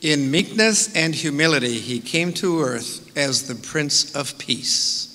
In meekness and humility, he came to earth as the Prince of Peace.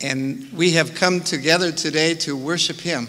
And we have come together today to worship him,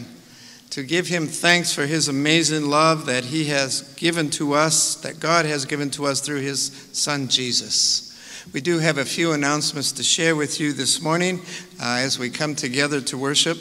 to give him thanks for his amazing love that he has given to us, that God has given to us through his Son Jesus. We do have a few announcements to share with you this morning uh, as we come together to worship.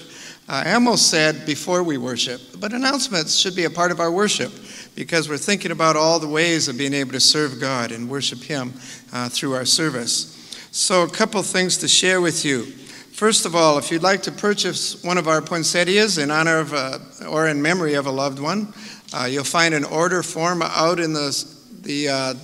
Uh, I almost said before we worship, but announcements should be a part of our worship because we're thinking about all the ways of being able to serve God and worship Him uh, through our service. So, a couple things to share with you. First of all, if you'd like to purchase one of our poinsettias in honor of a, or in memory of a loved one, uh, you'll find an order form out in the, the uh,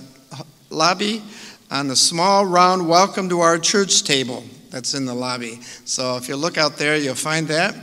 lobby on the small round welcome to our church table that's in the lobby. So if you look out there, you'll find that.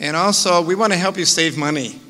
And also, we want to help you save money.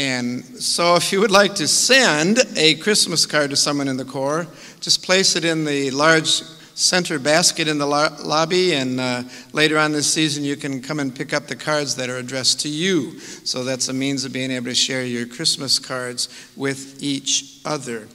And so, if you would like to send a Christmas card to someone in the Corps, just place it in the large center basket in the lo- lobby, and uh, later on this season, you can come and pick up the cards that are addressed to you. So, that's a means of being able to share your Christmas cards with each other.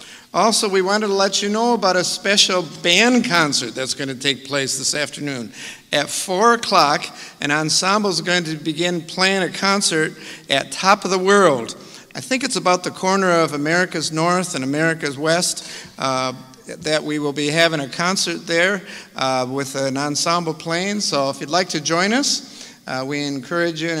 Also, we wanted to let you know about a special band concert that's going to take place this afternoon. At 4 o'clock, an ensemble is going to begin playing a concert at Top of the World. I think it's about the corner of Americus North and Americus West. Uh, that we will be having a concert there uh, with an ensemble playing. So if you'd like to join us, uh, we encourage you and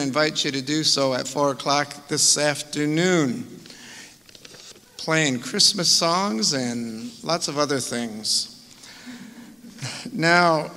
invite you to do so at 4 o'clock this afternoon playing Christmas songs and lots of other things. Now,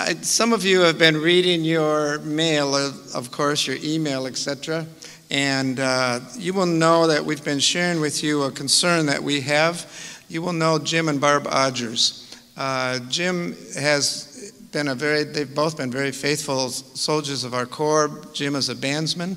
I, some of you have been reading your mail, of course, your email, etc., and uh, you will know that we've been sharing with you a concern that we have. You will know Jim and Barb Odgers. Uh, Jim has been a very, they've both been very faithful soldiers of our Corps. Jim is a bandsman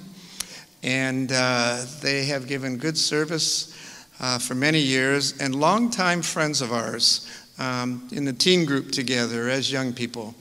and uh, they have given good service uh, for many years and longtime friends of ours um, in the teen group together as young people.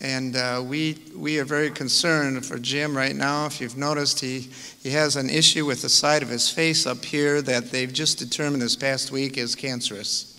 And uh, we, we are very concerned for Jim right now. If you've noticed, he, he has an issue with the side of his face up here that they've just determined this past week is cancerous.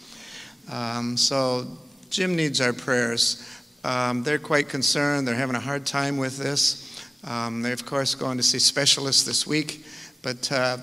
Um, so Jim needs our prayers. Um, they're quite concerned. They're having a hard time with this. Um, they're, of course, going to see specialists this week, but uh,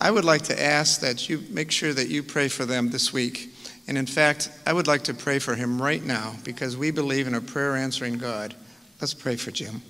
I would like to ask that you make sure that you pray for them this week. And in fact, I would like to pray for him right now because we believe in a prayer answering God. Let's pray for Jim.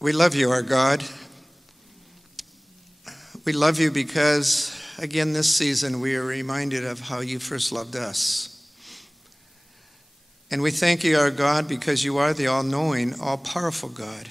We love you, our God. We love you because, again, this season we are reminded of how you first loved us. And we thank you, our God, because you are the all knowing, all powerful God.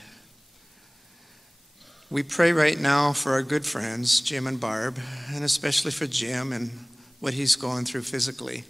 We pray right now for our good friends, Jim and Barb, and especially for Jim and what he's going through physically.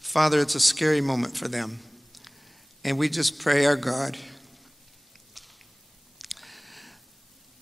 Father, it's a scary moment for them. And we just pray, our God,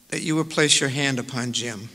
that you will place your hand upon Jim.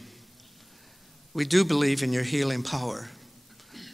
We do believe in your healing power.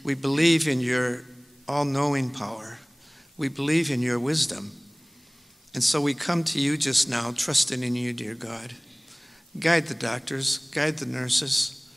We believe in your all knowing power. We believe in your wisdom. And so we come to you just now, trusting in you, dear God. Guide the doctors, guide the nurses,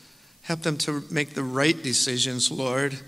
help them to make the right decisions, Lord,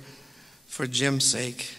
for Jim's sake.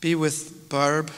Be with Barb,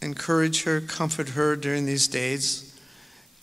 encourage her, comfort her during these days,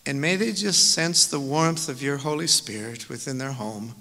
and may they just sense the warmth of your Holy Spirit within their home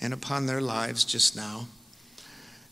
and upon their lives just now.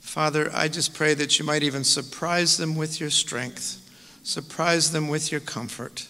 Father, I just pray that you might even surprise them with your strength, surprise them with your comfort,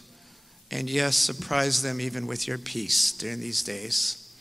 and yes, surprise them even with your peace during these days.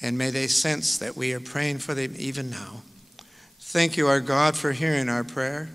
And may they sense that we are praying for them even now. Thank you, our God, for hearing our prayer.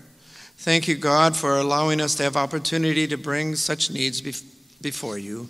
Thank you, God, for allowing us to have opportunity to bring such needs before you.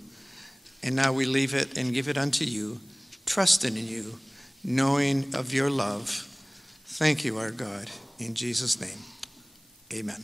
And now we leave it and give it unto you, trusting in you, knowing of your love Thank you, our God. In Jesus' name, amen.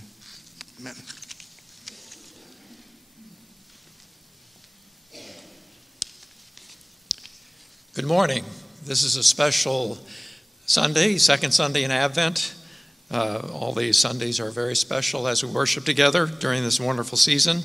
Amen. Good morning. This is a special Sunday, second Sunday in Advent. Uh, all these Sundays are very special as we worship together during this wonderful season.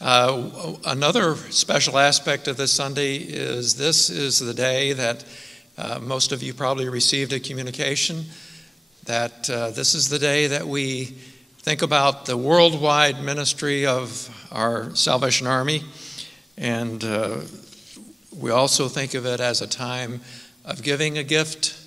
Uh, another special aspect of this Sunday is this is the day that uh, most of you probably received a communication that uh, this is the day that we think about the worldwide ministry of our Salvation Army, and uh, we also think of it as a time of giving a gift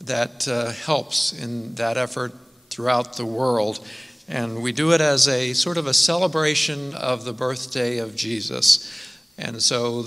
that uh, helps in that effort throughout the world. And we do it as a sort of a celebration of the birthday of Jesus. And so,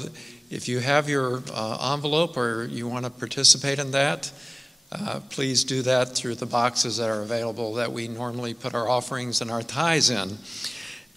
if you have your uh, envelope or you want to participate in that, uh, please do that through the boxes that are available that we normally put our offerings and our tithes in.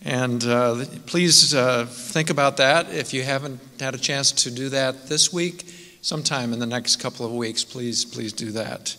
And uh, please uh, think about that. If you haven't had a chance to do that this week, sometime in the next couple of weeks, please, please do that.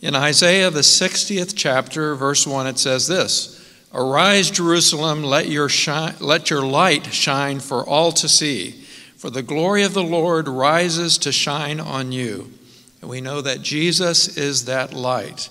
In Isaiah, the 60th chapter, verse 1, it says this Arise, Jerusalem, let your, shine, let your light shine for all to see, for the glory of the Lord rises to shine on you. And we know that Jesus is that light.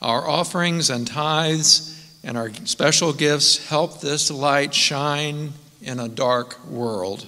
Our offerings and tithes and our special gifts help this light shine in a dark world.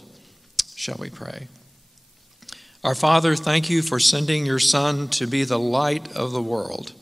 Shall we pray? Our Father, thank you for sending your Son to be the light of the world.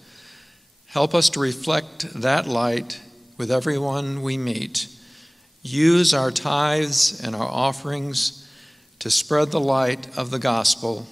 Help us to reflect that light with everyone we meet. Use our tithes and our offerings to spread the light of the gospel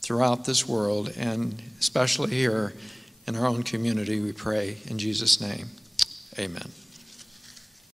throughout this world and especially here in our own community, we pray in Jesus' name. Amen.